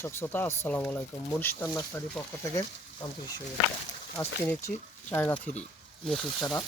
স্বচ্ছতা আসসালামু আলাইকুম। মুনিস্তান নার্সারির পক্ষ থেকে আন্তরিক শুভেচ্ছা। আজকে নিচ্ছি চায়না থ্রি, মেসুর চারা।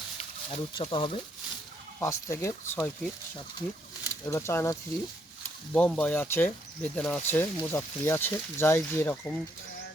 আর উচ্চতা হবে পাঁচ থেকে ছয় ফিট, সাত ফিট। এগুলো চায়না থ্রি বোম্বাই আছে, বেদানা আছে মুজাফরি আছে। যাই যেরকম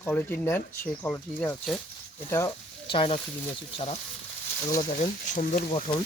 কোয়ালিটির নেন, সেই কোয়ালিটির আছে। এটা চায়না থ্রি মেসুর চারা। এগুলো দেখেন, সুন্দর গঠন।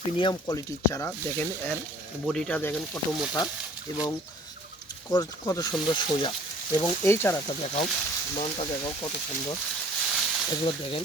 প্রিমিয়াম কোয়ালিটির চারা। দেখেন, এর বডিটা দেখেন কত মোটা। এবং কত- সুন্দর সোজা। এবং এই চারাটা দেখাও মানটা দেখাও কত সুন্দর। এগুলো দেখেন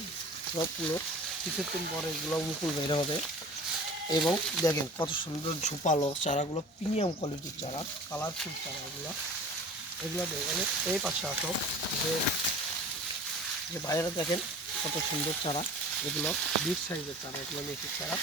সবগুলো কিছুক্ষণ পরে এগুলো মুকুল বের হবে। এবং দেখেন কত সুন্দর ঝোপালো চারাগুলো, প্রিমিয়াম কোয়ালিটির চারা, কালারফুল চারাগুলো। এগুলো এগুলো দেখেন, এই পাশে আসো, যে যে বাইরে দেখেন কত সুন্দর চারা, এগুলো বিগ সাইজের চারা, এগুলো মেথির চারা।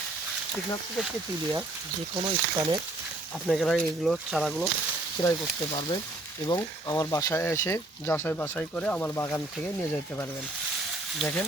সেখান থেকে তেঁতুলিয়া যে কোনো স্থানে আপনারা এগুলো চারাগুলো ক্রয় করতে পারবেন এবং আমার বাসায় এসে যাচাই বাছাই করে আমার বাগান থেকে নিয়ে যেতে পারবেন। দেখেন,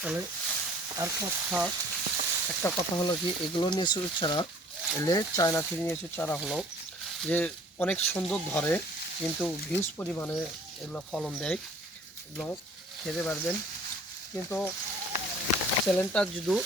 তাহলে আর কথা, একটা কথা হলো কি, এগুলো নেচুর চারা এলে চায়না থেকে নেচুর চারা হলো যে অনেক সুন্দর ধরে, কিন্তু ভিউজ পরিমাণে এগুলো ফলন দেয়। এগুলো খেতে পারবেন, কিন্তু চ্যানেলটা যদি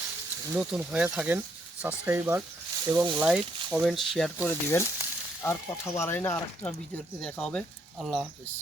নতুন হয়ে থাকেন সাবস্ক্রাইবার এবং লাইক কমেন্ট শেয়ার করে দিবেন। আর কথা বাড়াই না আর একটা ভিডিওতে দেখা হবে। আল্লাহ হাফিজ।